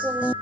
Quiero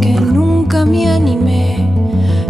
que nunca me animé,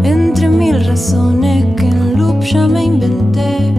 entre mil razones que en loop ya me inventé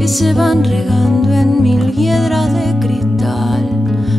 y se van regando en mil hiedras de cristal,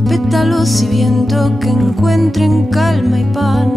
pétalos y viento que encuentren calma y pan,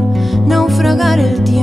naufragar el tiempo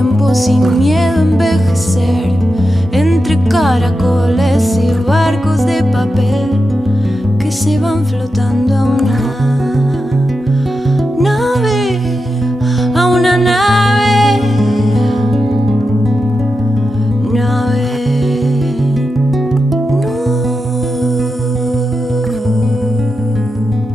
know.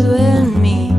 Llovido en mí,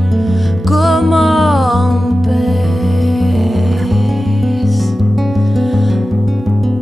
como un pez.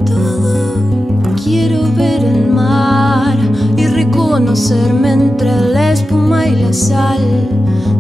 Todo quiero ver el mar y reconocerme entre la espuma y la sal,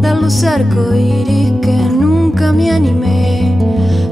dar los arcoíris que nunca me animé,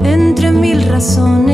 entre mil razones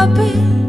papel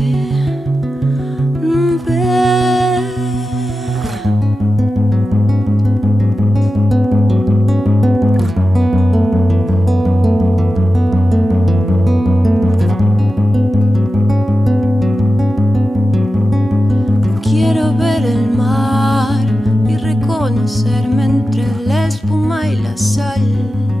ver el mar y reconocerme entre la espuma y la sal.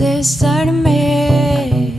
Desarmé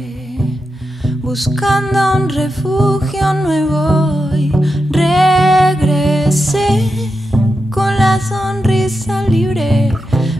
buscando un refugio nuevo y regresé con la sonrisa libre.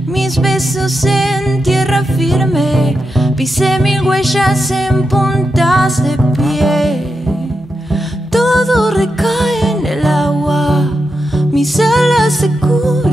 Mis besos en tierra firme, pisé mil huellas en puntas de pie. Todo recae en el agua, mis alas se cubren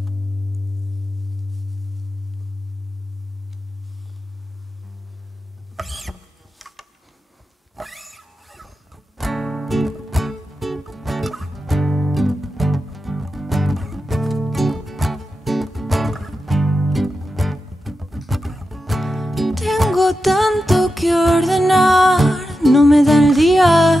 tanto que ordenar, no me da el día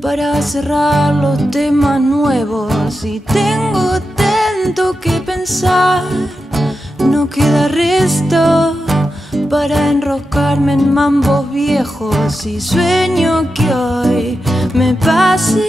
para cerrar los temas nuevos. Y tengo tanto que pensar, no queda resto para enroscarme en mambos viejos. Y sueño que hoy me pase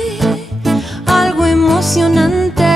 algo emocionante,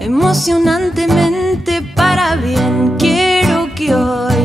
emocionantemente para bien. Quiero que hoy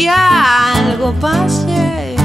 que algo pase.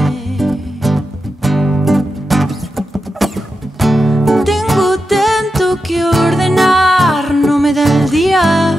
Tengo tanto que ordenar, no me da el día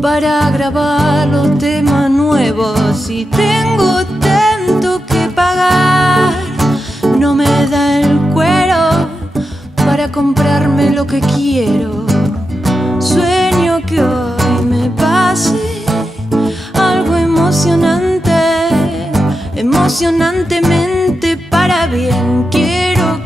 para grabar los temas nuevos y tengo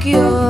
Quiero